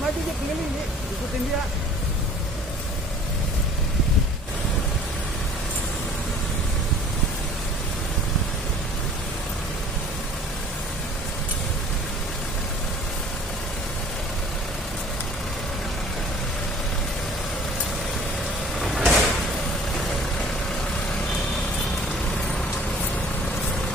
maju dia keliling nih ikutin dia.